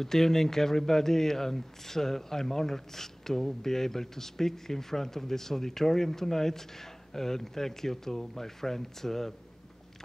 Good evening, everybody, and uh, I'm honored to be able to speak in front of this auditorium tonight. And thank you to my friend uh,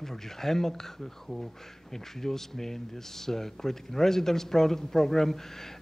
Virgil Hammock, who introduced me in this uh, Critic in Residence product program.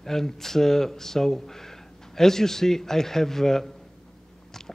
And uh, so, as you see, I have uh,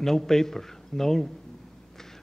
no paper, no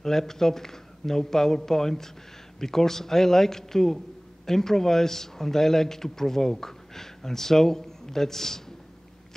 laptop, no PowerPoint, because I like to improvise and I like to provoke. And so that's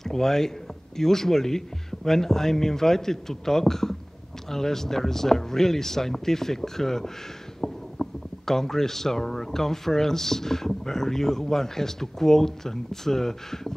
why usually when I'm invited to talk, unless there is a really scientific uh, congress or conference where you, one has to quote and uh,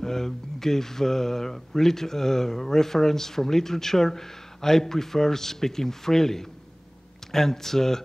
uh, give uh, lit, uh, reference from literature, I prefer speaking freely. And uh,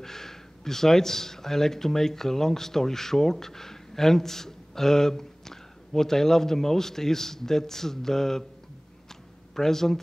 besides, I like to make a long story short. And what I love the most is that the present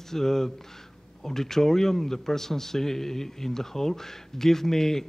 auditorium, the persons in the hall, give me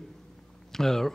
uh,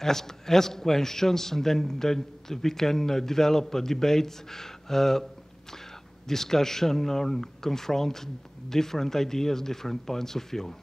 ask ask questions, and then, then we can uh, develop a debate, uh, discussion, and confront different ideas, different points of view.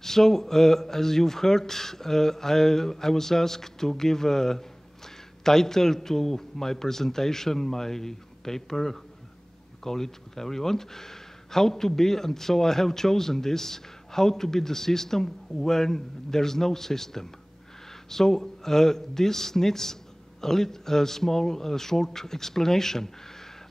So, uh, as you've heard, uh, I, I was asked to give a title to my presentation, my paper, call it whatever you want, how to be, and so I have chosen this, how to be the system when there's no system. So uh, this needs a, little, a small, short explanation.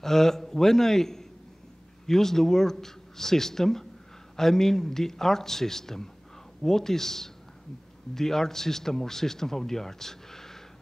Uh, when I use the word system, I mean the art system. What is the art system or system of the arts?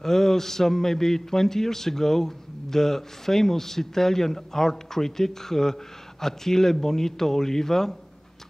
Uh, some maybe 20 years ago, the famous Italian art critic uh, Achille Bonito Oliva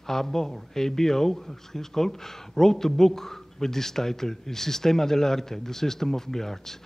ABO, or ABO, as he's called, wrote a book with this title, Il Sistema dell'Arte, the System of the Arts.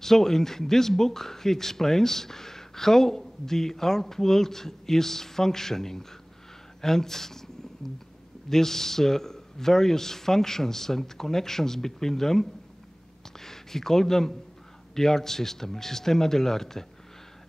So in this book, he explains how the art world is functioning. And these uh, various functions and connections between them, he called them the art system, il sistema dell'arte.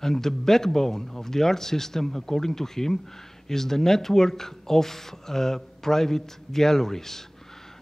And the backbone of the art system, according to him, is the network of uh, private galleries.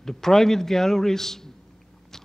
The private galleries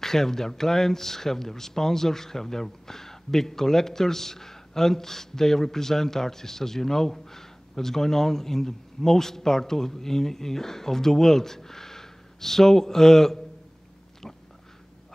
have their clients, have their sponsors, have their big collectors, and they represent artists. As you know, what's going on in the most part of, in, in, of the world. So, uh,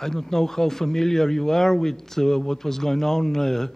I don't know how familiar you are with uh, what was going on uh,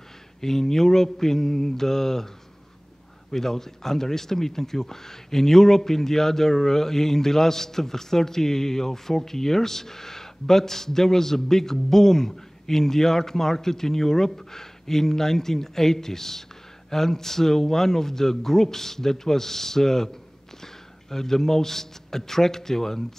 in Europe in the without underestimating you, in Europe in the other uh, in the last 30 or 40 years, but there was a big boom in the art market in Europe in 1980s, and uh, one of the groups that was uh, uh the most attractive and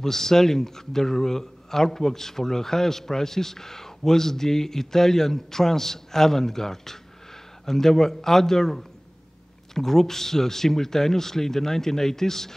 was selling their artworks for the highest prices was the Italian trance avant-garde. And there were other groups uh, simultaneously in the 1980s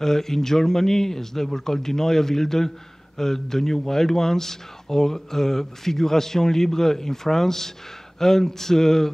uh, in Germany, as they were called Die Neue Wilde, uh, the New Wild Ones, or uh, Figuration Libre in France, and uh,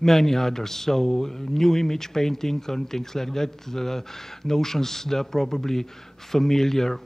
many others. So new image painting and things like that, the notions that are probably familiar,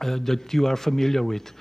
uh, that you are familiar with.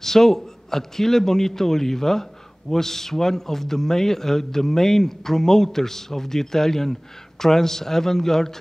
So Achille Bonito Oliva was one of the, main, uh, the main promoters of the Italian Transavantgarde,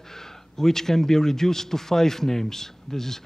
which can be reduced to five names. This is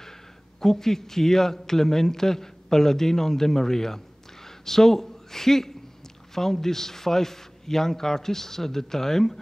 Cucchi, Chia, Clemente, Paladino, and De Maria. So he found these five young artists at the time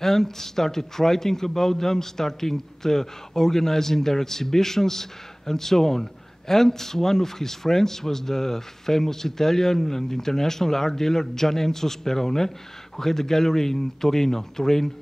and started writing about them, starting uh, organizing their exhibitions, and so on. And one of his friends was the famous Italian and international art dealer Gian Enzo Sperone, who had a gallery in Torino, Turin,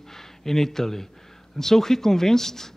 in Italy. And so he convinced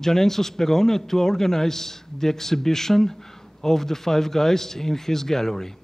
Gian Enzo Sperone to organize the exhibition of the five guys in his gallery.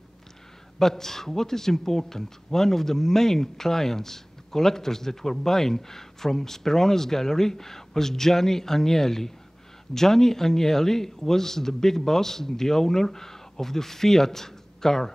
But what is important, one of the main clients, the collectors that were buying from Sperone's gallery was Gianni Agnelli, Gianni Agnelli was the big boss, the owner of the Fiat car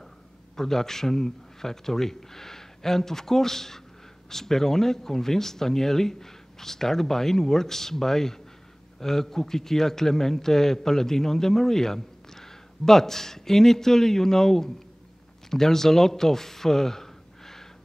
production factory. And of course, Sperone convinced Agnelli to start buying works by uh, Clemente, Paladino, and De Maria. But in Italy, you know, there's a lot of, uh,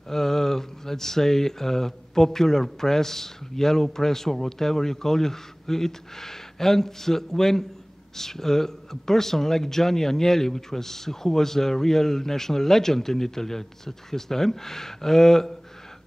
uh, let's say, uh, popular press, yellow press, or whatever you call it. And uh, when uh, a person like Gianni Agnelli, which was, who was a real national legend in Italy at, his time, uh,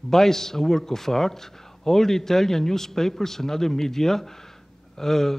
buys a work of art, all the Italian newspapers and other media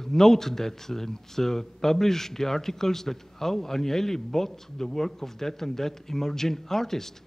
note that and uh, publish the articles that how Agnelli bought the work of that and that emerging artist.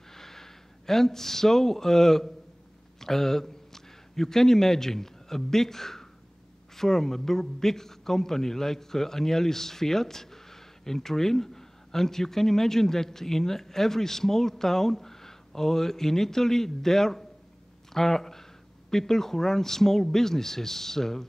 And so uh, uh you can imagine a big firm, a big company like uh, Agnelli's Fiat in Turin, and you can imagine that in every small town uh, in Italy there are people who run small businesses, uh,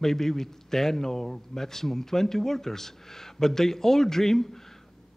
maybe with 10 or maximum 20 workers. But they all dream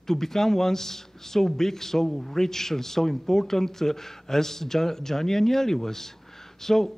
to become once so big, so rich, and so important uh, as Gianni Agnelli was. So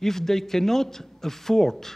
if they cannot afford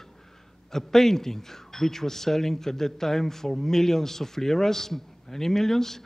a painting which was selling at that time for millions of liras, many millions,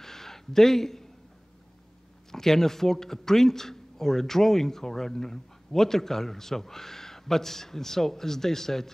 they can afford a print or a drawing or a watercolor. So, but so as they said,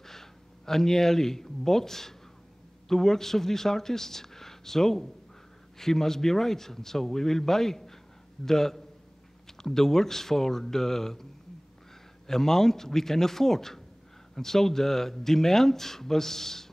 Agnelli bought the works of these artists, so he must be right. And so we will buy the, the works for the amount we can afford. And so the demand was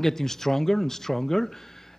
getting stronger and stronger,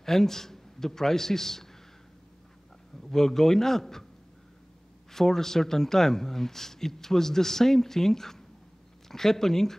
and the prices were going up for a certain time. And it was the same thing happening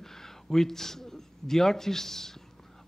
with the artists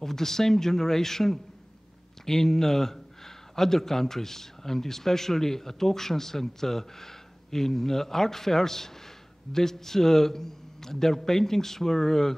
of the same generation in uh, other countries, and especially at auctions and uh, in uh, art fairs, that uh, their paintings were uh,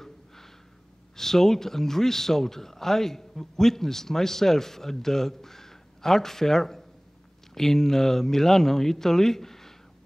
sold and resold. I witnessed myself at the art fair in uh, Milano, Italy,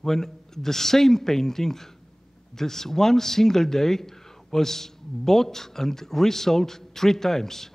when the same painting, this one single day, was bought and resold three times.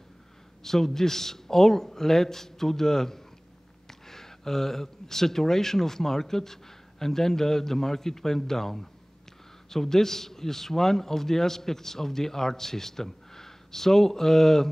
So this all led to the uh, saturation of market, and then the, the market went down. So this is one of the aspects of the art system. So uh,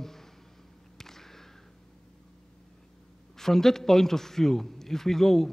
from that point of view, if we go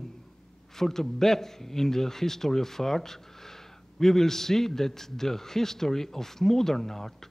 further back in the history of art, we will see that the history of modern art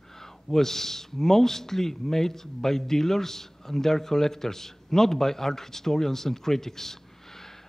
was mostly made by dealers and their collectors, not by art historians and critics.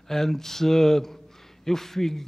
And uh, if we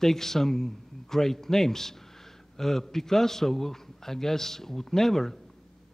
take some great names. Uh, Picasso, I guess, would never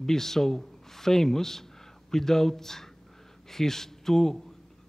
be so famous without his two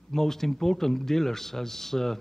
most important dealers, as uh,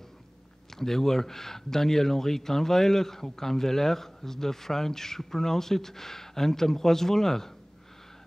they were Daniel Henri Kahnweiler, or Kahnweiler, as the French pronounce it, and Ambroise Vollard.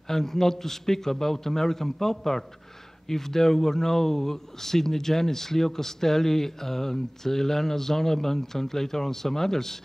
And not to speak about American pop art, if there were no Sidney Janis, Leo Castelli, and Ileana Sonnabend, and later on some others,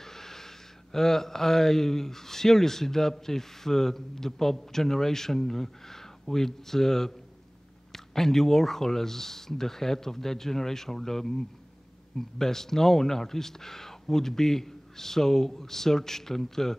uh, I seriously doubt if uh, the pop generation with uh, Andy Warhol as the head of that generation, or the best known artist, would be so searched and uh,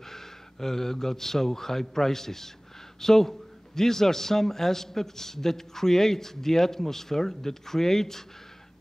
uh, got so high prices. So these are some aspects that create the atmosphere, that create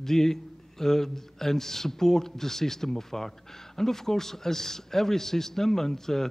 the uh, and support the system of art. And of course, as every system and uh,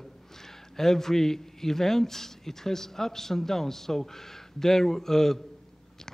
every event, it has ups and downs. So there uh,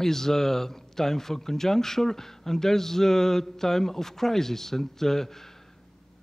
is a time for conjuncture, and there's a time of crisis. And uh,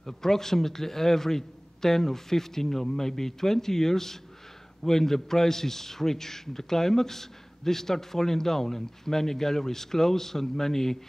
approximately every 10 or 15 or maybe 20 years, when the prices reach the climax, they start falling down, and many galleries close, and many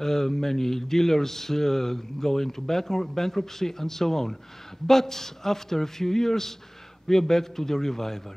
uh, many dealers uh, go into bankruptcy, and so on. But after a few years, we are back to the revival.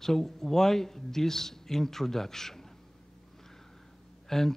So why this introduction? And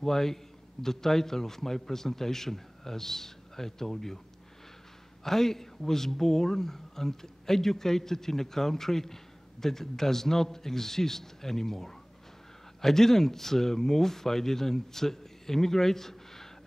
why the title of my presentation, as I told you. I was born and educated in a country that does not exist anymore. I didn't uh, move, I didn't uh, immigrate,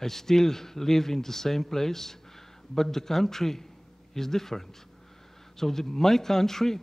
I still live in the same place, but the country is different. So the, my country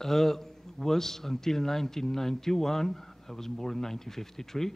uh, was until 1991, I was born in 1953,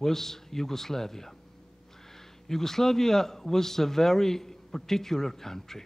was Yugoslavia. Yugoslavia was a very particular country.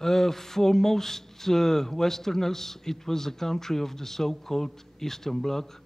Uh, for most uh, Westerners, it was a country of the so-called Eastern Bloc.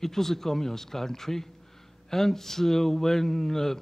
It was a communist country. And uh, when uh,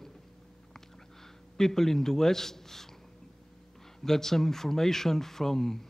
people in the West got some information from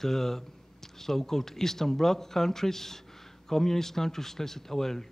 the so-called Eastern Bloc countries, communist countries, they said, oh, well,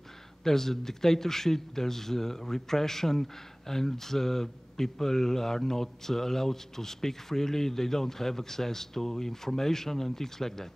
there's a dictatorship, there's a repression, and uh, people are not allowed to speak freely, they don't have access to information and things like that.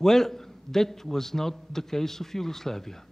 Well, that was not the case of Yugoslavia.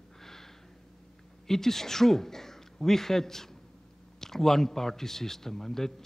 It is true, we had one party system, and that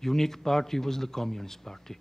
unique party was the Communist Party.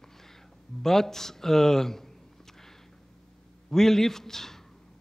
But uh, we lived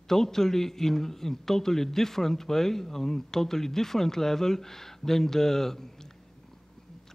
totally in, in totally different way, on totally different level than the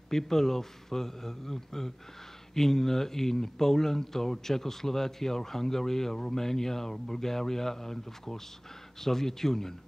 people of uh, uh, uh in uh, in Poland or Czechoslovakia or Hungary or Romania or Bulgaria and of course Soviet Union.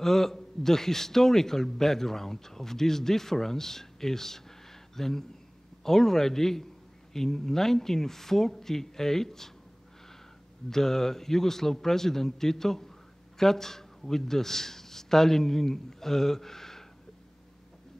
Uh, the historical background of this difference is then already in 1948 the Yugoslav president Tito cut with the Stalin uh,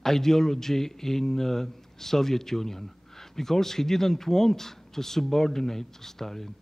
ideology in uh, Soviet Union because he didn't want to subordinate to Stalin.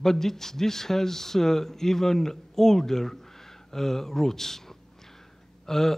But it, this has uh, even older uh, roots. Uh,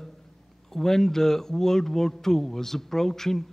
when the World War II was approaching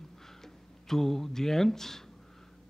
to the end,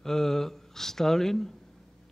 uh, Stalin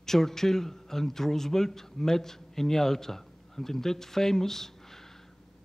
Churchill and Roosevelt met in Yalta. And in that famous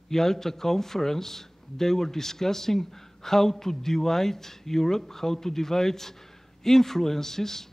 Yalta conference, they were discussing how to divide Europe, how to divide influences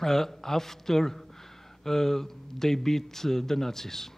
uh, after uh, they beat uh, the Nazis.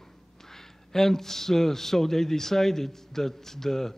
And uh, so they decided that the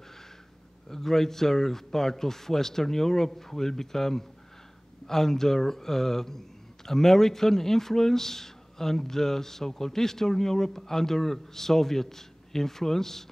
greater part of Western Europe will become under uh, American influence and the so-called Eastern Europe under Soviet influence,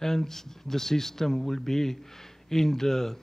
and the system will be in the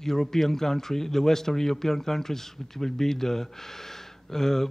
European country, the Western European countries, which will be the uh,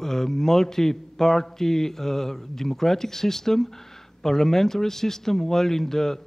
uh, multi-party uh, democratic system, parliamentary system, while in the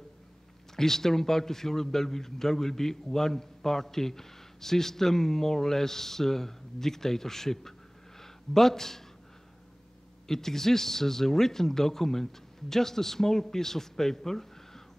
eastern part of Europe there will, there will be one-party system, more or less uh, dictatorship. But it exists as a written document, just a small piece of paper,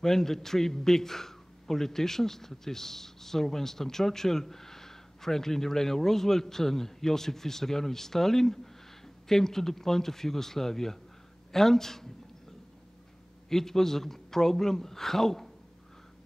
when the three big politicians, that is Sir Winston Churchill, Franklin Delano Roosevelt, and Josip Vissarionovich Stalin, came to the point of Yugoslavia. And it was a problem how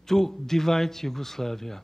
to divide Yugoslavia.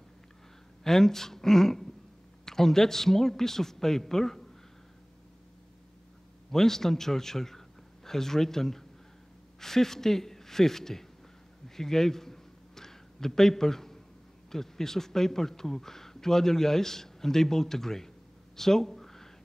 And on that small piece of paper, Winston Churchill has written 50-50. He gave the paper, the piece of paper to, to other guys, and they both agree. So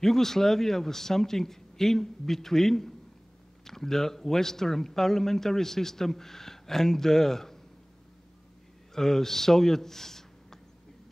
Yugoslavia was something in between the Western parliamentary system and the uh, Soviet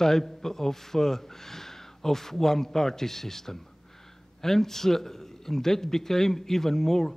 type of, uh, of one-party system. And, uh, that became even more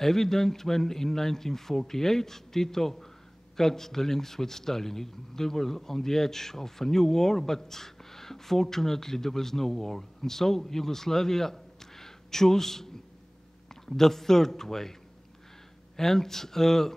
evident when in 1948 Tito cut the links with Stalin. They were on the edge of a new war, but fortunately there was no war. And so Yugoslavia chose the third way. And uh,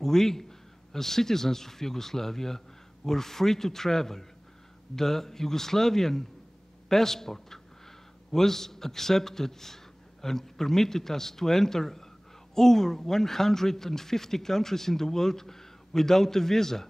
we, as citizens of Yugoslavia, were free to travel. The Yugoslavian passport was accepted and permitted us to enter over 150 countries in the world without a visa,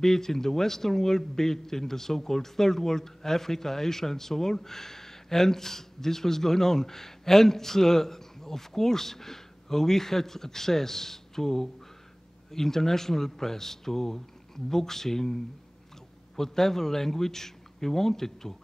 be it in the Western world, be it in the so-called third world, Africa, Asia, and so on. And this was going on. And uh, of course, uh, we had access to international press, to books in whatever language we wanted to,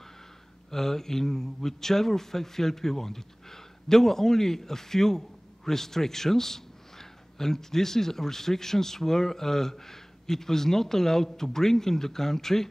uh, in whichever field we wanted. There were only a few restrictions, and these restrictions were uh, it was not allowed to bring in the country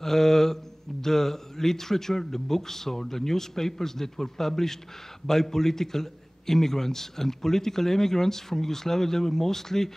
uh, the literature, the books, or the newspapers that were published by political immigrants. And political immigrants from Yugoslavia, they were mostly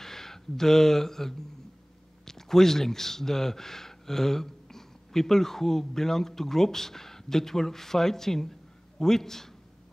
the uh, Quislings, the uh, people who belonged to groups that were fighting with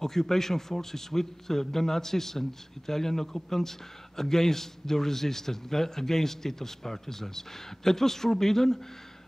occupation forces, with uh, the Nazis and Italian occupants against the resistance, against Tito's partisans. That was forbidden,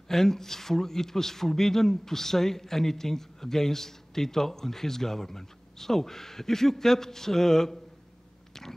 and for, it was forbidden to say anything against Tito and his government. So, if you kept uh,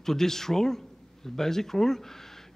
to this rule, the basic rule,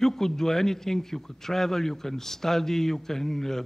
you could do anything, you could travel, you can study, you can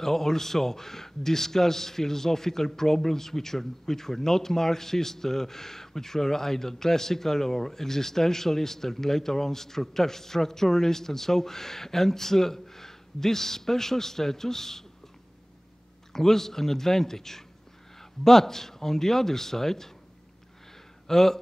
uh, also discuss philosophical problems which, are, which were not Marxist, uh, which were either classical or existentialist, and later on structuralist, and so. And uh, this special status was an advantage. But on the other side, uh,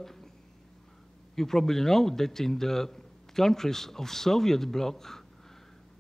you probably know that in the countries of Soviet bloc,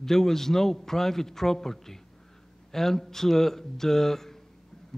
there was no private property. And uh, the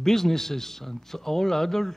businesses and all other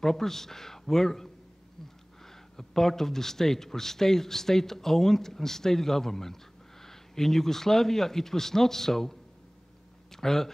properties were part of the state, were state, state owned and state government. In Yugoslavia, it was not so. Uh,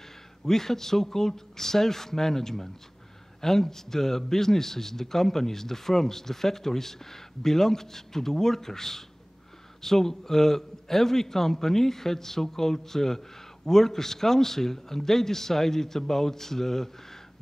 we had so-called self-management. And the businesses, the companies, the firms, the factories belonged to the workers. So uh, every company had so-called uh, workers' council, and they decided about the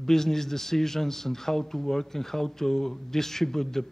business decisions and how to work and how to distribute the,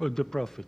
uh, the profit.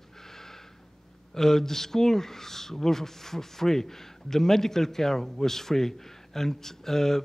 Uh, the schools were free. The medical care was free. And uh,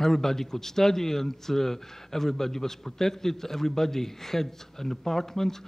everybody could study and uh, everybody was protected. Everybody had an apartment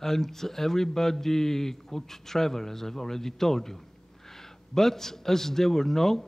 and everybody could travel, as I've already told you. But as there were no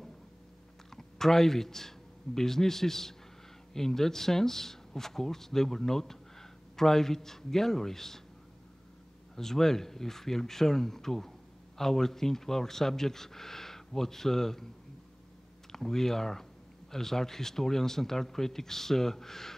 private businesses in that sense, of course, they were not private galleries as well. If we return to our theme, to our subjects, what uh, we are as art historians and art critics uh,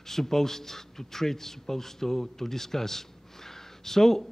supposed to treat, supposed to, to discuss. So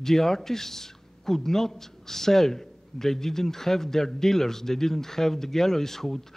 the artists could not sell. They didn't have their dealers. They didn't have the galleries who would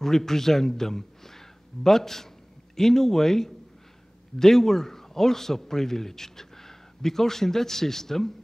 represent them. But in a way, they were also privileged because in that system,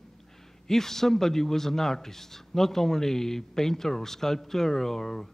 if somebody was an artist, not only painter or sculptor or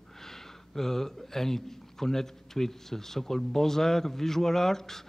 uh, any connected with uh, so-called Beaux-Arts, visual arts,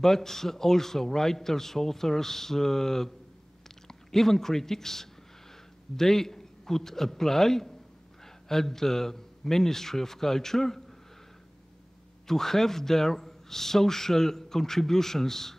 but also writers, authors, uh, even critics, they could apply at the Ministry of Culture to have their social contributions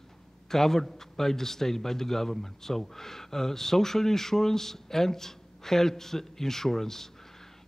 covered by the state, by the government. So uh, social insurance and health insurance.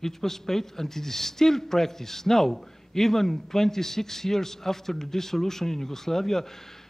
It was paid and it is still practiced now, even 26 years after the dissolution in Yugoslavia,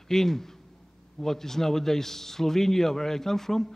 in what is nowadays Slovenia, where I come from,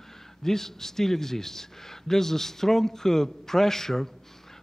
this still exists. There's a strong uh, pressure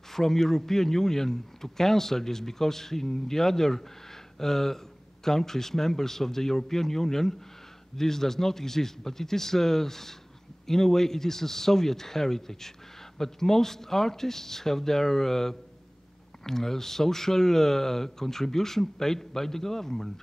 from European Union to cancel this because in the other uh, countries, members of the European Union, this does not exist. But it is, in a way, it is a Soviet heritage. But most artists have their uh, uh, social uh, contribution paid by the government.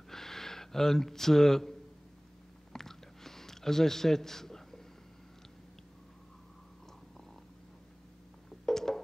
And as I said,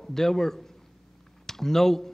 there were no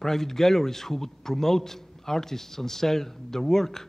private galleries who would promote artists and sell their work.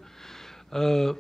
Uh,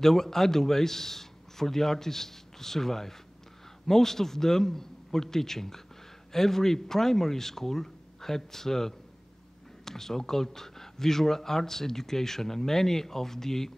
there were other ways for the artists to survive. Most of them were teaching. Every primary school had uh, so-called visual arts education, and many of the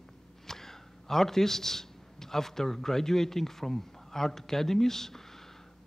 artists, after graduating from art academies,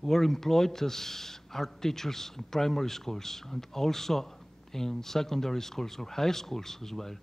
were employed as art teachers in primary schools and also in secondary schools or high schools as well.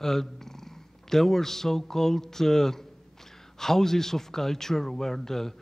Uh, there were so-called uh, houses of culture where the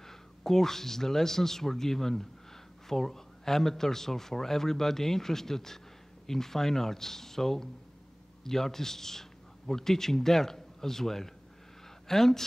courses, the lessons were given for amateurs or for everybody interested in fine arts. So the artists were teaching there as well. And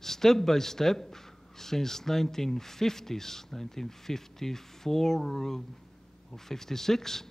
step by step, since 1950s, 1954 uh, or 56,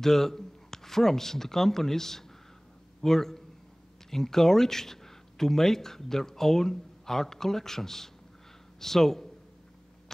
the firms, the companies were encouraged to make their own art collections. So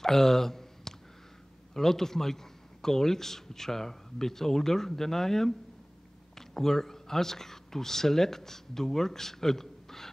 uh, a lot of my colleagues, which are a bit older than I am, were asked to select the works, uh,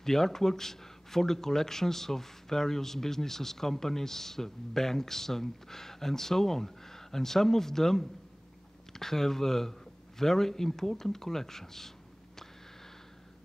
the artworks for the collections of various businesses, companies, uh, banks, and, and so on. And some of them have uh, very important collections.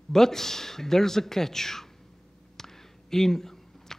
But there's a catch. In,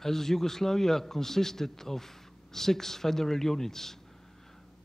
as Yugoslavia consisted of six federal units,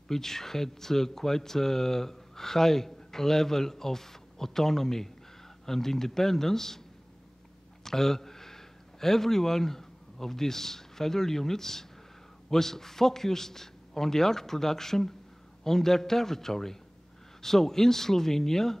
which had uh, quite a high level of autonomy and independence, uh, every one of these federal units was focused on the art production on their territory. So in Slovenia,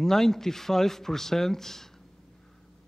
95%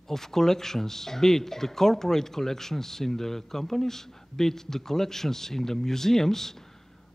of collections, be it the corporate collections in the companies, be it the collections in the museums,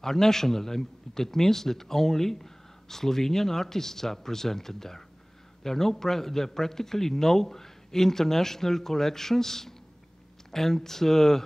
are national. And that means that only Slovenian artists are presented there. There are, no there are practically no international collections, and uh,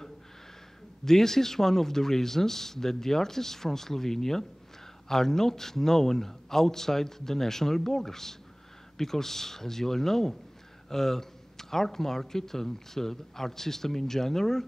this is one of the reasons that the artists from Slovenia are not known outside the national borders. Because, as you all know, uh, art market and uh, art system in general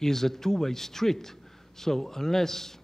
is a two-way street. So unless,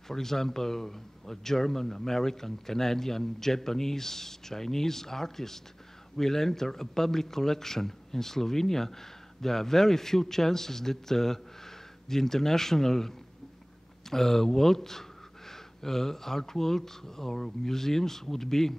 for example, a German, American, Canadian, Japanese, Chinese artist will enter a public collection in Slovenia, there are very few chances that uh, the international uh, world, uh, art world or museums would be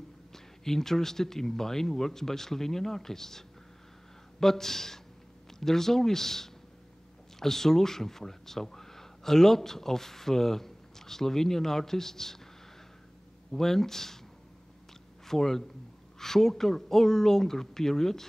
interested in buying works by Slovenian artists. But there's always a solution for it. So a lot of uh, Slovenian artists went for a shorter or longer period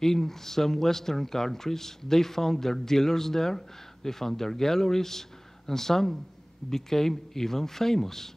in some Western countries. They found their dealers there, they found their galleries, and some became even famous.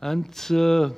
And uh,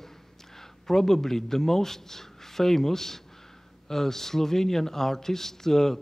probably the most famous uh, Slovenian artist uh,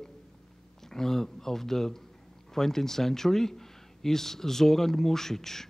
uh of the 20th century is Zoran Mušić.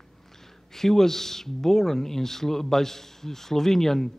He was born Slo by Slovenian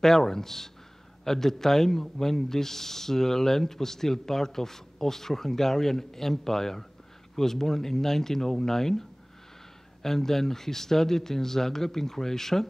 parents at the time when this uh, land was still part of Austro-Hungarian Empire. He was born in 1909, and then he studied in Zagreb in Croatia,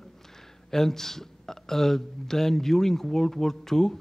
and then during World War II,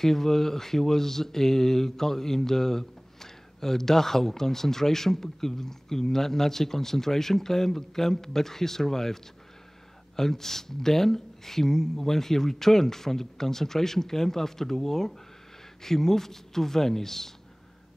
he, he was in the uh, Dachau concentration, Nazi concentration camp, camp, but he survived. And then, he, when he returned from the concentration camp after the war, he moved to Venice.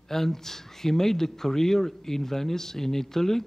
And he made a career in Venice, in Italy,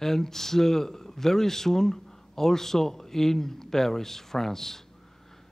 and uh, very soon also in Paris, France.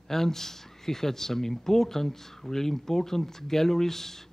And he had some important, really important galleries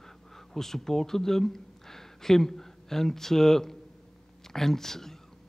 who supported them, him, and, uh, and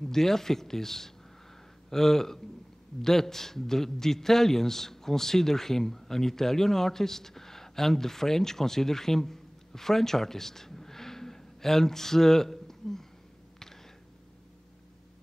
the effect is uh, that the, the, Italians consider him an Italian artist and the French consider him a French artist. And uh,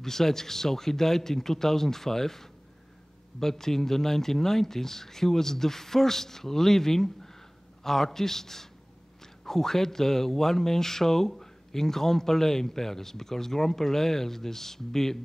besides, so he died in 2005, but in the 1990s, he was the first living artist who had a one-man show in Grand Palais in Paris, because Grand Palais has this big,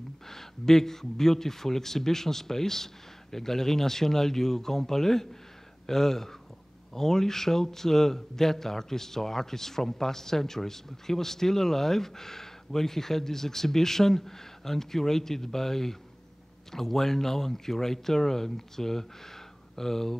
big beautiful exhibition space, the Galerie Nationale du Grand Palais, uh, only showed uh, dead artists or artists from past centuries. But he was still alive when he had this exhibition and curated by a well-known curator and uh, uh,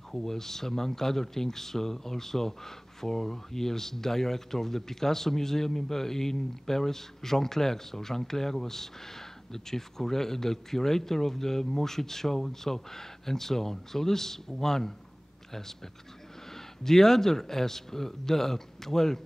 who was, among other things, uh, also for years director of the Picasso Museum in, in Paris, Jean Clair. So Jean Clair was the chief cura the curator of the Mušić show and so and so on. So this one aspect. The other aspect, the, well,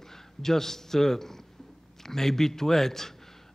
just uh, maybe to add,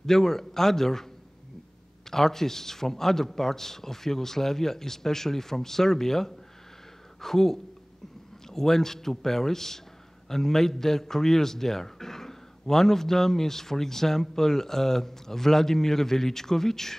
there were other artists from other parts of Yugoslavia, especially from Serbia, who went to Paris and made their careers there. One of them is, for example, uh, Vladimir Velichkovic.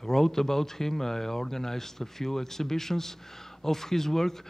I wrote about him. I organized a few exhibitions of his work.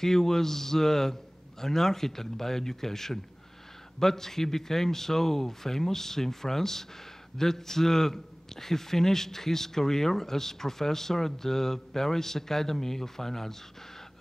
He was uh, an architect by education, but he became so famous in France that uh, he finished his career as professor at the Paris Academy of Fine Arts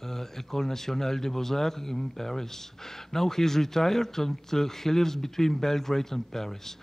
uh, École Nationale des Beaux-Arts in Paris. Now he's retired and uh, he lives between Belgrade and Paris.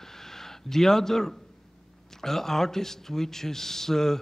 The other uh, artist, which is uh,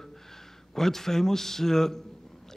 quite famous uh,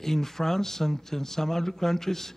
in France and in some other countries,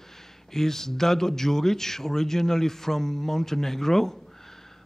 is Dado Djuric, originally from Montenegro,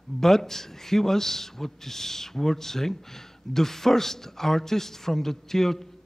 but he was, what is worth saying, the first artist from the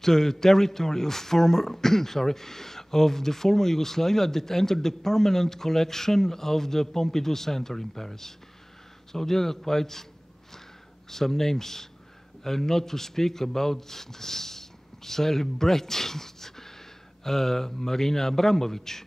ter territory of former, sorry, of the former Yugoslavia that entered the permanent collection of the Pompidou Center in Paris. So there are quite some names, and not to speak about the celebrated uh, Marina Abramovic,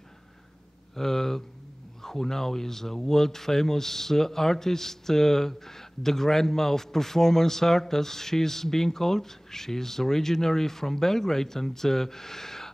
who now is a world famous uh, artist, uh, the grandma of performance art, as she's being called. She's originally from Belgrade, and uh,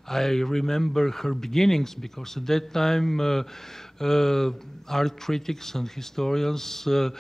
I remember her beginnings because at that time uh, uh, art critics and historians uh,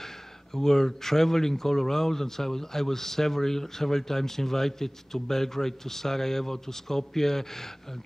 were traveling all around, and so I was, I was several, several times invited to Belgrade, to Sarajevo, to Skopje,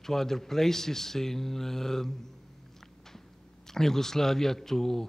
to other places in Yugoslavia to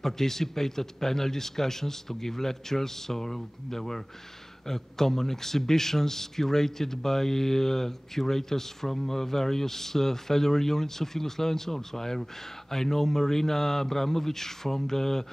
participate at panel discussions, to give lectures, or there were uh, common exhibitions curated by uh, curators from uh, various federal units of Yugoslavia and so on. So I, I know Marina Abramovic from the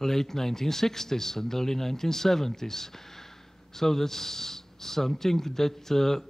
late 1960s and early 1970s. So that's something that uh,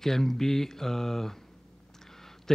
can be uh,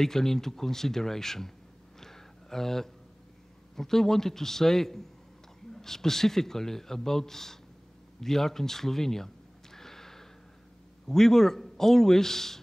taken into consideration. Uh, what I wanted to say specifically about the art in Slovenia. We were always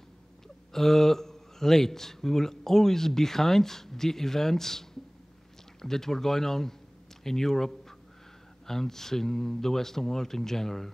uh, late. We were always behind the events that were going on in Europe and in the Western world in general.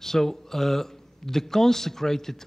So uh, the consecrated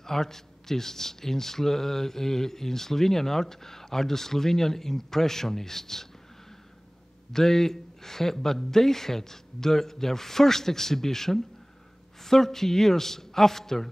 artists in, Slo uh, in Slovenian art are the Slovenian Impressionists. They but they had their, their first exhibition 30 years after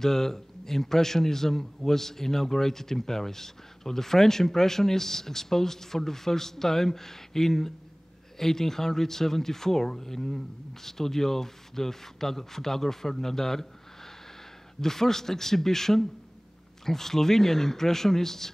the Impressionism was inaugurated in Paris. So the French Impressionists exposed for the first time in 1874 in the studio of the photog photographer Nadar. The first exhibition of Slovenian Impressionists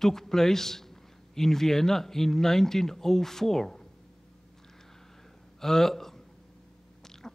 took place in Vienna in 1904. Uh,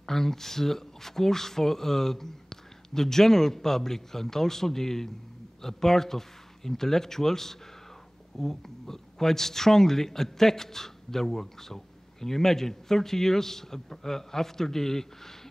and uh, of course, for uh, the general public and also the part of intellectuals who quite strongly attacked their work. So can you imagine, 30 years uh, after the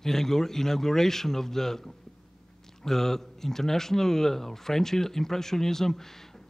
inauguration of the uh, international uh, or French Impressionism,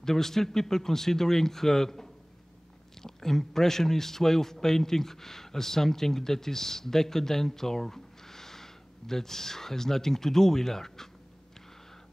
there were still people considering impressionist way of painting as something that is decadent or that has nothing to do with art.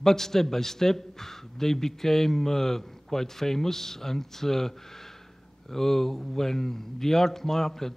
But step by step, they became uh, quite famous, and uh, uh, when the art market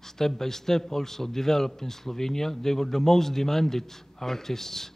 step by step also developed in Slovenia, they were the most demanded artists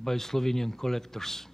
by Slovenian collectors.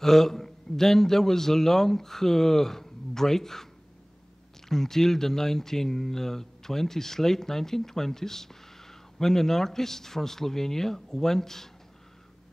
Uh, then there was a long uh, break until the 1920s, late 1920s, when an artist from Slovenia went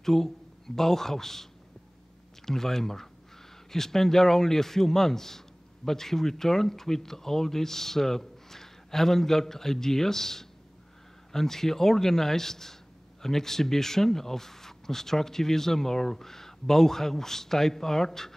to Bauhaus in Weimar. He spent there only a few months, but he returned with all these uh, avant-garde ideas, and he organized an exhibition of constructivism or Bauhaus type art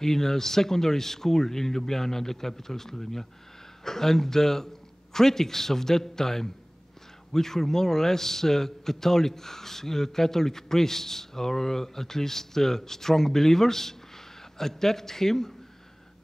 in a secondary school in Ljubljana, the capital of Slovenia. And the critics of that time, which were more or less uh, Catholic, uh, Catholic priests, or uh, at least uh, strong believers, attacked him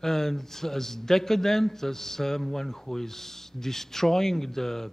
and as decadent, as someone who is destroying the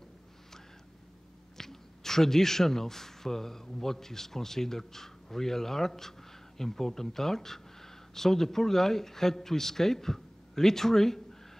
tradition of uh, what is considered real art, important art. So the poor guy had to escape, literally,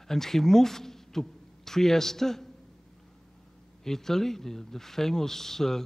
and he moved to Trieste, Italy, the, the famous uh,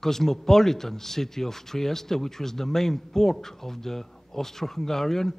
cosmopolitan city of Trieste, which was the main port of the Austro-Hungarian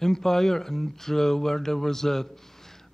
Empire, and uh, where there was a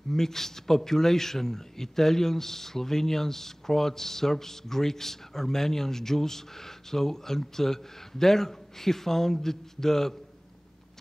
mixed population Italians, Slovenians, Croats, Serbs, Greeks, Armenians, Jews. So, and uh, there he founded the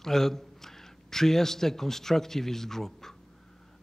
uh, Trieste constructivist group.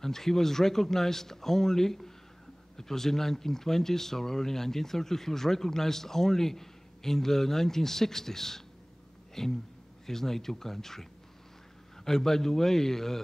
And he was recognized only, it was in 1920s or early 1930s, he was recognized only in the 1960s in his native country. Uh, by the way, uh,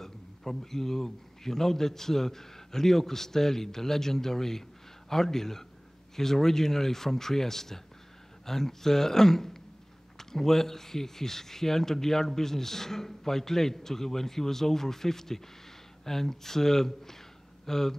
you you know that uh, Leo Castelli, the legendary art dealer, he's originally from Trieste. And uh, well, he, he, entered the art business quite late, when he was over 50. And uh, uh,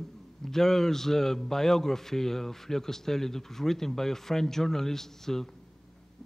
there's a biography of Leo Castelli that was written by a French journalist uh,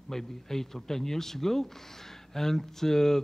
maybe eight or ten years ago. And uh,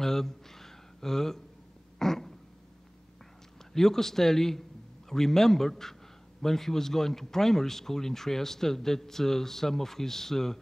uh, Leo Castelli remembered when he was going to primary school in Trieste that uh, some of his uh,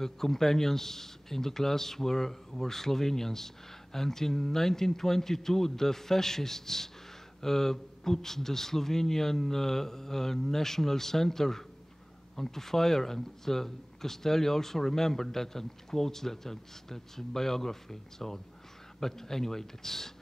uh, companions in the class were, were Slovenians. And in 1922, the fascists uh, put the Slovenian uh, uh, National Center onto fire. And Castelli also remembered that and quotes that, and that's biography and so on. But anyway, that's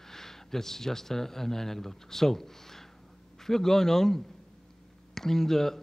that's just a, an anecdote. So, if we're going on, in the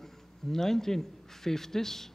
1950s,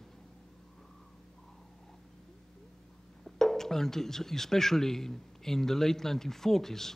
and especially in the late 1940s,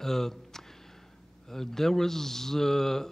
uh, uh, there was uh,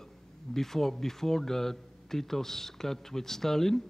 before before the Tito's cut with Stalin,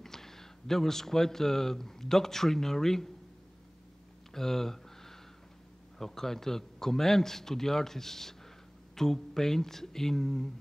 there was quite a doctrinary uh, a kind of command to the artists to paint in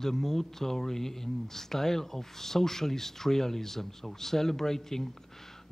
the mood or in style of socialist realism, so celebrating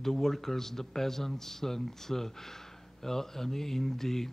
the workers, the peasants, and, uh, uh, and in the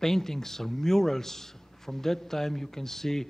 paintings or murals from that time you can see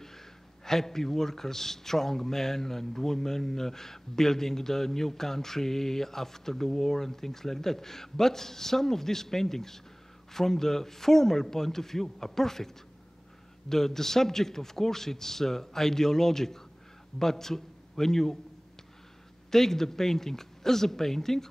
happy workers, strong men and women uh, building the new country after the war and things like that. But some of these paintings from the formal point of view, are perfect. The, the subject, of course, it's uh, ideologic, but when you take the painting as a painting,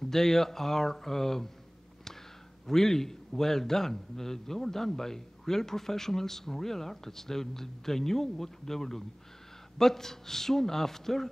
they are uh, really well done. They were done by real professionals and real artists. They, they knew what they were doing. But soon after,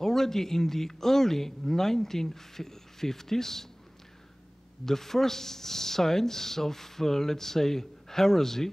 already in the early 1950s, the first signs of, uh, let's say, heresy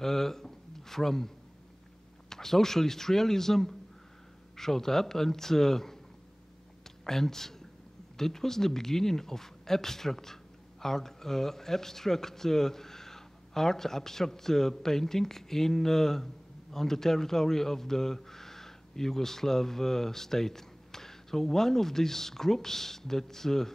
uh, from socialist realism showed up, and uh, and that was the beginning of abstract art, uh, abstract uh, art, abstract uh, painting in on the territory of the Yugoslav state. So one of these groups that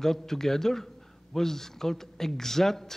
got together was called EXAT,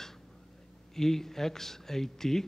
E-X-A-T,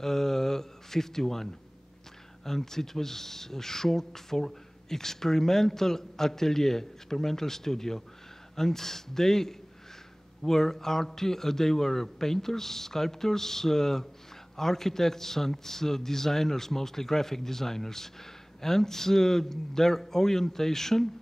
uh, 51. And it was short for experimental atelier, experimental studio. And they were art, uh, they were painters, sculptors, uh, architects and uh, designers, mostly graphic designers. And uh, their orientation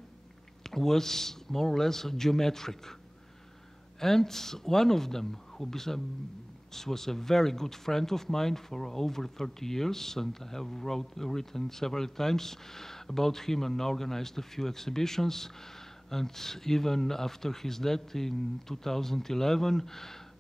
was more or less geometric. And one of them, who was a very good friend of mine for over 30 years, and I have wrote, written several times about him and organized a few exhibitions. And even after his death in 2011,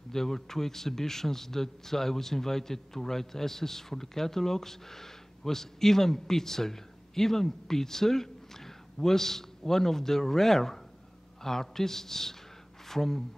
there were two exhibitions that I was invited to write essays for the catalogs. It was Ivan Picelj. Ivan Picelj was one of the rare artists from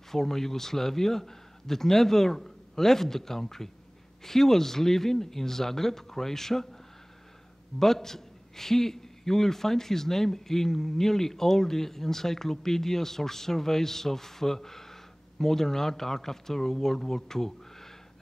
former Yugoslavia that never left the country. He was living in Zagreb, Croatia, but he, you will find his name in nearly all the encyclopedias or surveys of uh, modern art, art after World War II.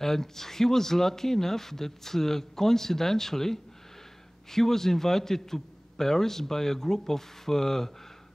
And he was lucky enough that uh, coincidentally, he was invited to Paris by a group of uh,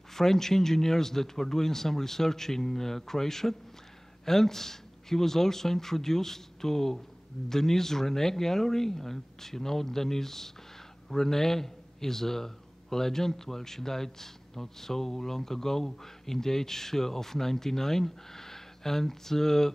French engineers that were doing some research in uh, Croatia. And he was also introduced to Denise René Gallery. And you know, Denise René is a legend. Well, she died not so long ago in the age uh, of 99. And uh,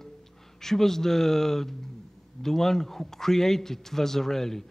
she was the, the one who created Vasarely.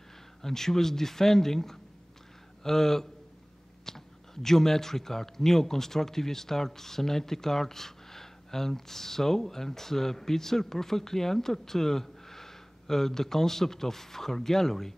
And she was defending uh, geometric art, neo-constructivist art, Semitic art, and so, and uh, Picelj perfectly entered uh, uh, the concept of her gallery.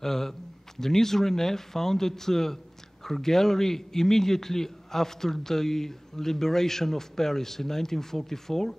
Uh, Denise René founded uh, her gallery immediately after the liberation of Paris in 1944.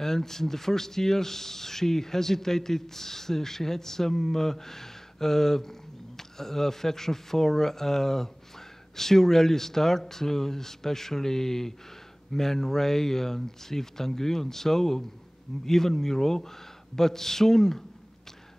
And in the first years, she hesitated, uh, she had some affection for surrealist art, especially Man Ray and Yves Tanguy and so, even Miro. But soon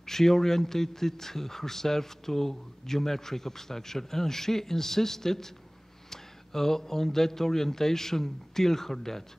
she orientated herself to geometric abstraction and she insisted uh, on that orientation till her death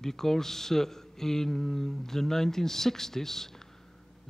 because uh, in the 1960s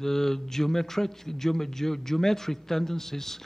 the geometric, geomet geometric tendencies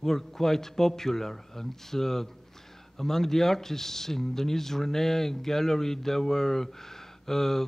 were quite popular. And uh, among the artists in Denise René gallery, there were uh,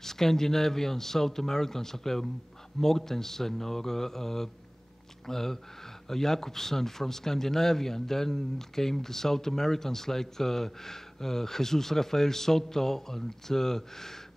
Scandinavian, South Americans, like Mortensen or uh, uh, uh, Jacobsen from Scandinavia, and then came the South Americans like uh, uh, Jesus Rafael Soto and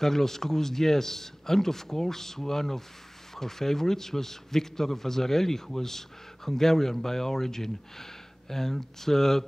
Carlos Cruz Diez, and of course, one of her favorites was Victor Vasarely, who was Hungarian by origin. And uh,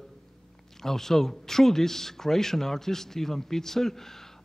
also through this Croatian artist, Ivan Picelj,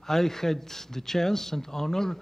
I had the chance and honor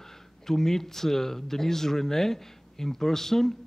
to meet uh, Denise René in person,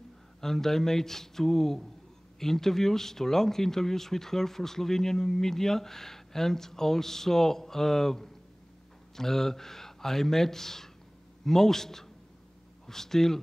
and I made two interviews, two long interviews with her for Slovenian media, and also uh, uh I met most of still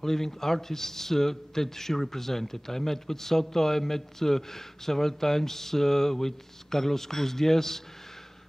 living artists uh, that she represented. I met with Soto, I met uh, several times uh, with Carlos Cruz Diez.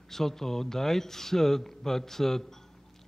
Soto died, uh, but uh,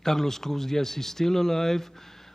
Carlos Cruz Diez is still alive,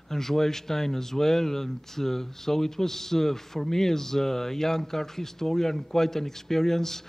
and Joel Stein as well. And uh, so it was for me as a young art historian quite an experience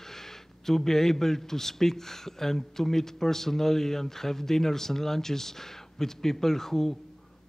to be able to speak and to meet personally and have dinners and lunches with people who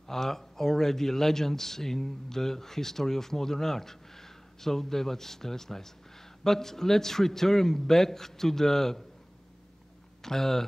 are already legends in the history of modern art. So that was, that was nice. But let's return back to the uh,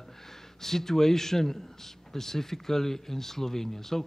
situation specifically in Slovenia. So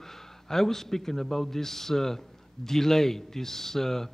I was speaking about this uh, delay, this uh,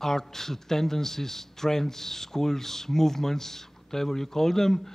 art tendencies, trends, schools, movements, whatever you call them,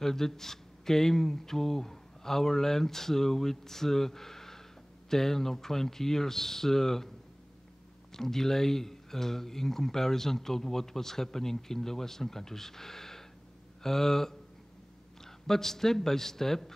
uh, that came to our land uh, with uh, 10 or 20 years uh, delay uh, in comparison to what was happening in the Western countries. Uh, but step by step,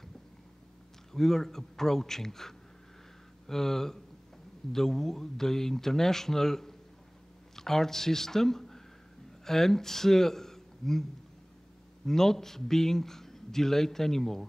we were approaching the, the international art system and uh, not being delayed anymore.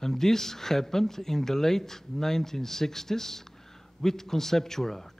And this happened in the late 1960s with conceptual art.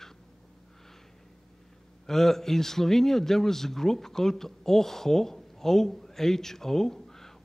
Uh, in Slovenia, there was a group called OHO, O-H-O,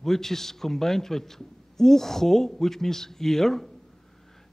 which is combined with UHO, which means ear,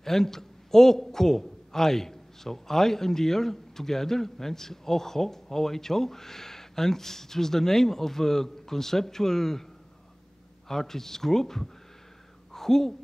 and OKO, eye. So eye and ear together, and OHO, O-H-O. And it was the name of a conceptual artists group who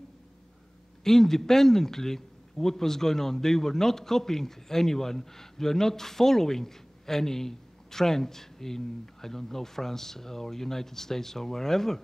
independently what was going on. They were not copying anyone. They were not following any trend in, I don't know, France or United States or wherever,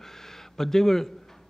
but they were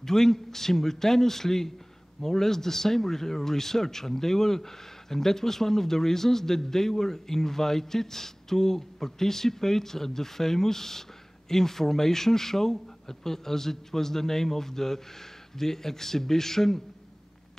doing simultaneously more or less the same re research. And they were, and that was one of the reasons that they were invited to participate at the famous information show, as it was the name of the, the exhibition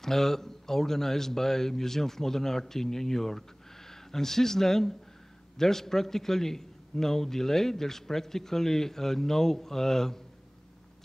uh, organized by Museum of Modern Art in New York. And since then, there's practically no delay. There's practically uh, no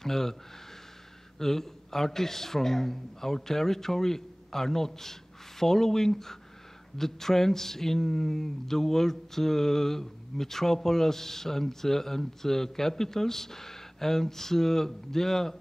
uh, uh, uh, artists from our territory are not following the trends in the world uh, metropolis and, uh, and capitals, and they are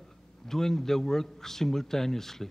doing their work simultaneously.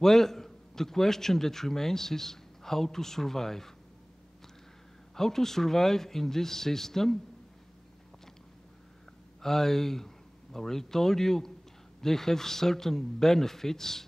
Well, the question that remains is how to survive. How to survive in this system? I already told you they have certain benefits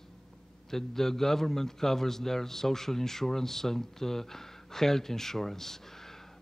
that the government covers their social insurance and uh, health insurance.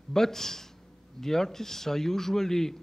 But the artists are usually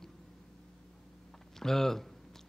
uh,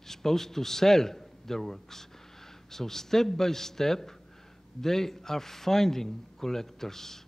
supposed to sell their works. So step by step, they are finding collectors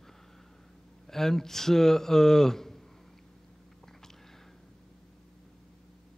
and uh, uh,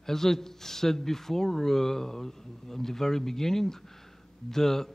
as I said before, uh, in the very beginning, the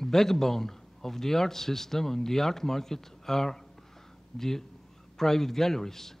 backbone of the art system and the art market are the private galleries.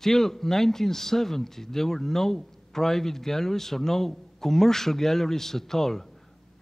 Till 1970, there were no private galleries or no commercial galleries at all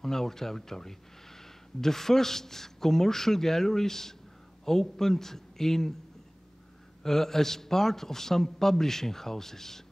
on our territory. The first commercial galleries opened in, uh, as part of some publishing houses.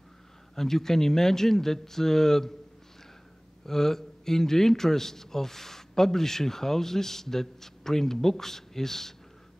And you can imagine that uh, uh, in the interest of publishing houses that print books is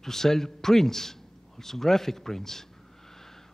to sell prints, also graphic prints.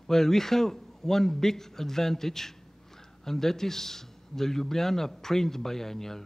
Well, we have one big advantage, and that is the Ljubljana Print Biennial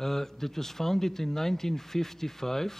uh, that was founded in 1955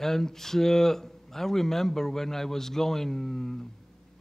and uh, I remember when I was going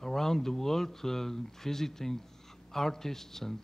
around the world uh, visiting artists and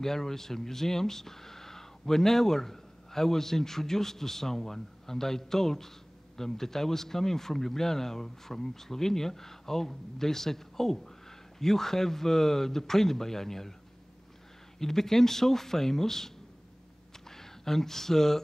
galleries and museums, whenever I was introduced to someone and I told them that I was coming from Ljubljana or from Slovenia, oh, they said, oh, you have uh, the print biennial. It became so famous and uh,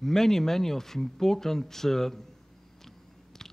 many, many of important uh,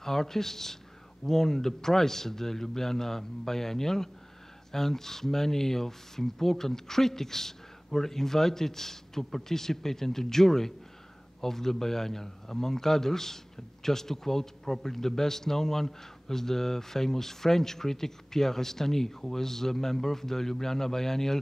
artists won the prize at the Ljubljana Biennial, and many of important critics were invited to participate in the jury of the biennial. Among others, just to quote properly, the best known one was the famous French critic Pierre Restany, who was a member of the Ljubljana Biennial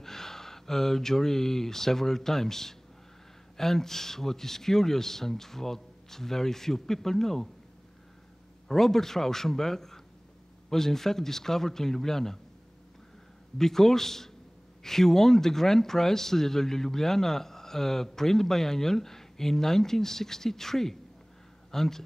uh, jury several times. And what is curious and what very few people know, Robert Rauschenberg was in fact discovered in Ljubljana because he won the grand prize the Ljubljana uh, print biennial in 1963 and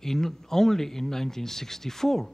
in, only in 1964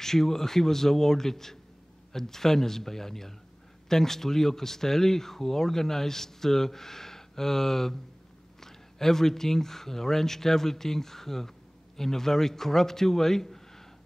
she, he was awarded at Venice Biennial, thanks to Leo Castelli, who organized uh, uh, everything, arranged everything uh, in a very corruptive way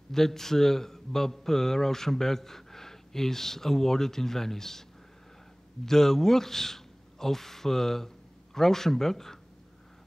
that uh, Bob uh, Rauschenberg is awarded in Venice. The works of uh, Rauschenberg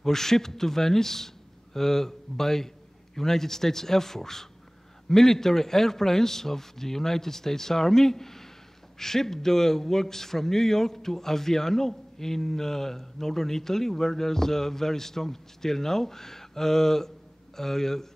were shipped to Venice uh, by United States Air Force. Military airplanes of the United States Army shipped the works from New York to Aviano in uh, northern Italy, where there's a very strong, still now, uh,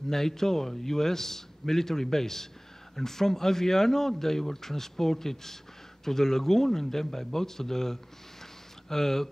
NATO or US military base. And from Aviano, they were transported to the lagoon and then by boats to the uh,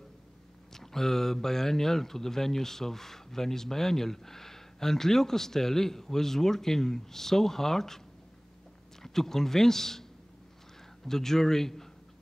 uh, biennial, to the venues of Venice Biennial. And Leo Castelli was working so hard to convince the jury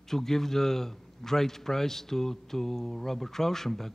to give the great prize to, to Robert Rauschenberg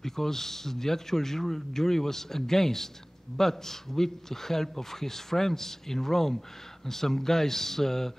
because the actual jury, jury was against but with the help of his friends in Rome and some guys uh,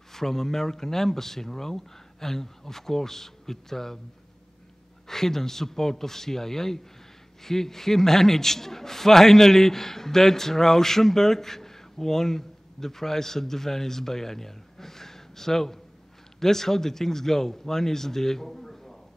from American embassy in Rome, and of course with uh, hidden support of CIA, he, he managed finally that Rauschenberg won the prize at the Venice Biennial. So that's how the things go. One is the,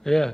yeah,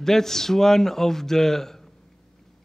that's one of the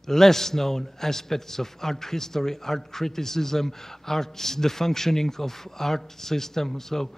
less known aspects of art history, art criticism, art, the functioning of art system. So,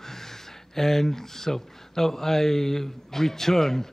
and so now I return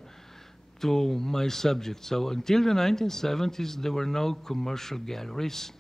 to my subject. So until the 1970s, there were no commercial galleries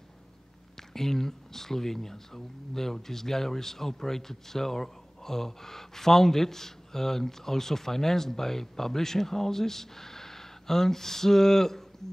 in Slovenia. So there, these galleries operated or uh, founded and also financed by publishing houses. And uh,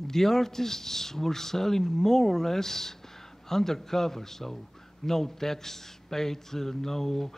the artists were selling more or less undercover, so no tax paid, uh, no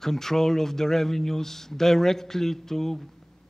control of the revenues directly to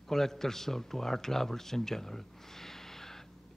collectors or to art lovers in general.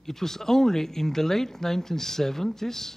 It was only in the late 1970s,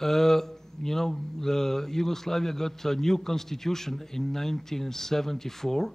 uh, you know, the Yugoslavia got a new constitution in 1974,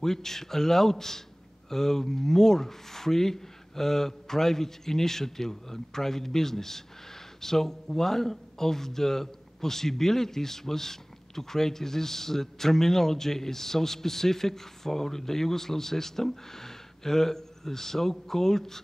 which allowed uh, more free private initiative and private business. So one of the possibilities was to create this uh, terminology is so specific for the Yugoslav system, uh, so-called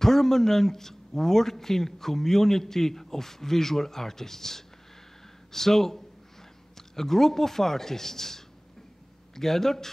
permanent working community of visual artists. So a group of artists gathered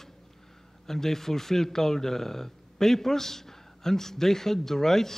and they fulfilled all the papers and they had the right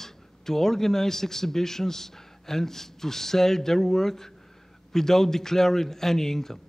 to organize exhibitions and to sell their work without declaring any income.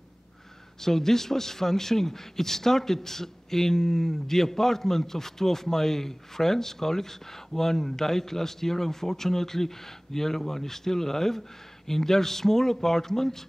So this was functioning. It started in the apartment of two of my friends, colleagues. One died last year, unfortunately. The other one is still alive. In their small apartment,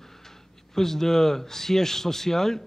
it was the siège social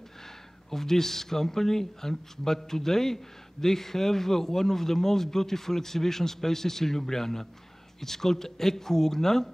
of this company. And, but today, they have one of the most beautiful exhibition spaces in Ljubljana. It's called Equrna,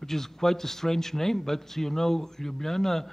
which is quite a strange name, but you know, Ljubljana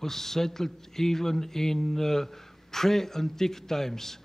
was settled even in uh, pre-antique times,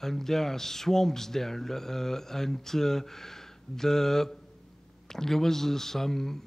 and there are swamps there, uh, and uh, the there was uh, some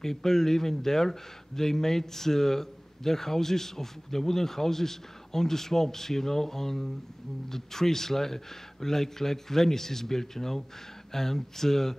people living there. They made uh, their houses of the wooden houses on the swamps, you know, on the trees, like like, like Venice is built, you know, and uh,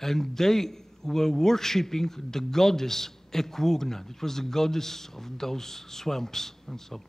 and they were worshipping the goddess Equrna. It was the goddess of those swamps, and so.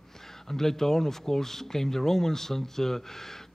And later on, of course, came the Romans, and uh,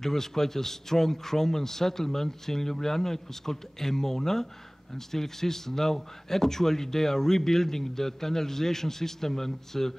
there was quite a strong Roman settlement in Ljubljana. It was called Emona, and still exists. Now, actually, they are rebuilding the canalization system and uh,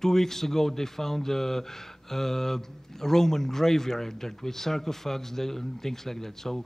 two weeks ago they found a, a Roman graveyard that with sarcophags and things like that. So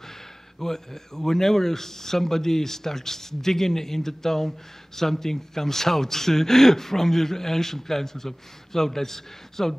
whenever somebody starts digging in the town, something comes out from the ancient times so. So that's so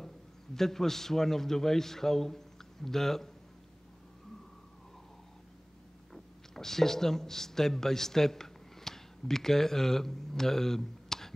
that was one of the ways how the system, step by step, beca- uh, uh,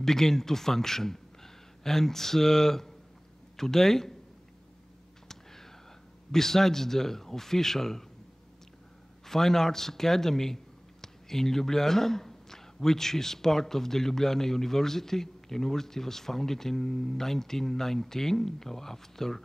begin to function And uh, today, besides the official Fine Arts Academy in Ljubljana, which is part of the Ljubljana University. The university was founded in 1919, after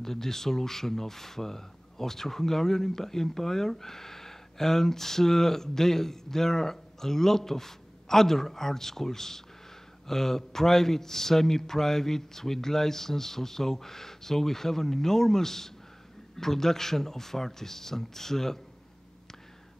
the dissolution of uh, Austro-Hungarian Empire, and uh, they, there are a lot of other art schools, uh, private, semi-private, with license. or so, so we have an enormous production of artists, and uh,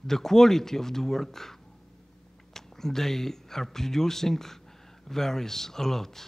the quality of the work they are producing varies a lot.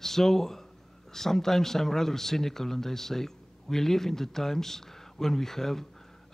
So sometimes I'm rather cynical and I say we live in the times when we have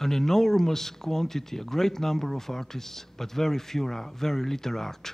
an enormous quantity, a great number of artists, but very few, very little art.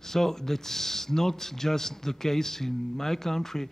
So that's not just the case in my country.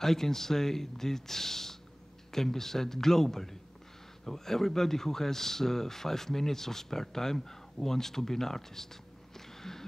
I can say this can be said globally. So everybody who has uh, five minutes of spare time wants to be an artist.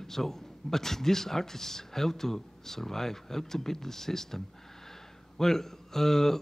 So, but these artists have to survive, have to beat the system. Well, uh,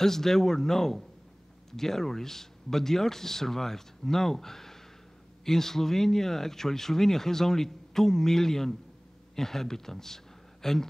as there were no galleries, but the artists survived. Now, in Slovenia, actually, Slovenia has only 2 million inhabitants. And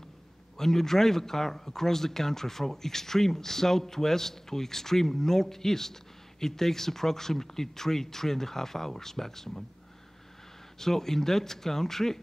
when you drive a car across the country from extreme southwest to extreme northeast, it takes approximately three, three and a half hours maximum. So in that country,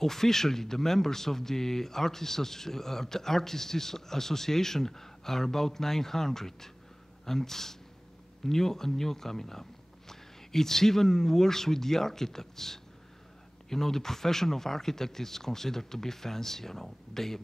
officially, the members of the Artists, uh, Artists Association are about 900, and new and new coming up. It's even worse with the architects you know, the profession of architect is considered to be fancy, you know. They,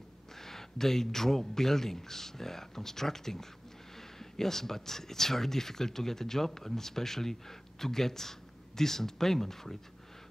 they draw buildings, they are constructing. Yes, but it's very difficult to get a job and especially to get decent payment for it.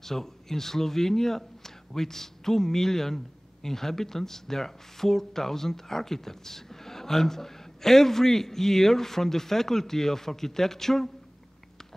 So in Slovenia, with 2 million inhabitants, there are 4,000 architects. And every year from the Faculty of Architecture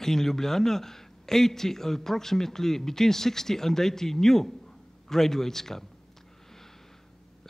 in Ljubljana, 80, approximately between 60 and 80 new graduates come.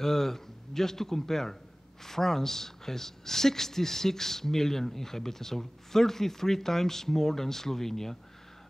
Uh, just to compare, France has 66 million inhabitants, so 33 times more than Slovenia,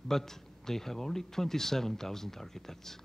but they have only 27,000 architects.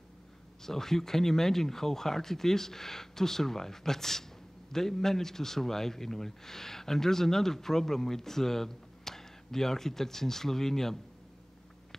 So you can imagine how hard it is to survive. But they managed to survive in a way. And there's another problem with uh, the architects in Slovenia.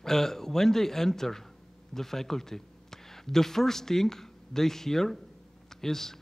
Uh, when they enter the faculty, the first thing they hear is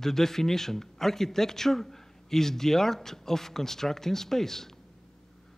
the definition. Architecture is the art of constructing space.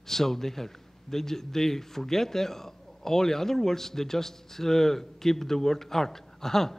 So they have, they, they forget uh, all the other words, they just uh, keep the word art. Aha,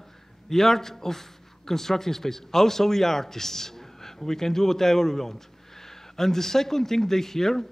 the art of constructing space. Also we artists. We can do whatever we want. And the second thing they hear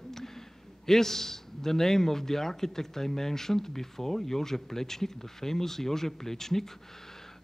is the name of the architect I mentioned before, Jože Plečnik, the famous Jože Plečnik,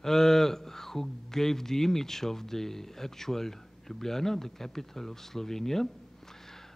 uh, who gave the image of the actual Ljubljana, the capital of Slovenia.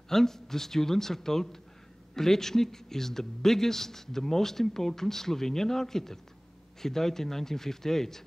And the students are told Plečnik is the biggest, the most important Slovenian architect. He died in 1958.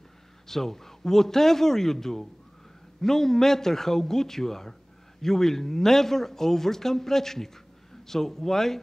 So whatever you do, no matter how good you are, you will never overcome Plečnik. So why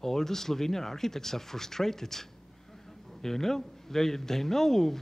all the Slovenian architects are frustrated? You know, they, they know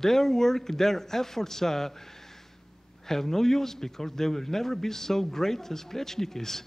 their work, their efforts have no use because they will never be so great as Plečnik is.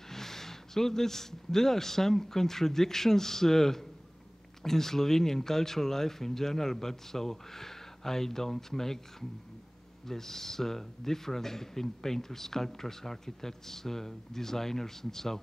So there are some contradictions uh, in Slovenian cultural life in general, but so I don't make this uh, difference between painters, sculptors, architects, uh, designers, and so.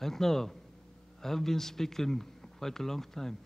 I don't know. I've been speaking quite a long time.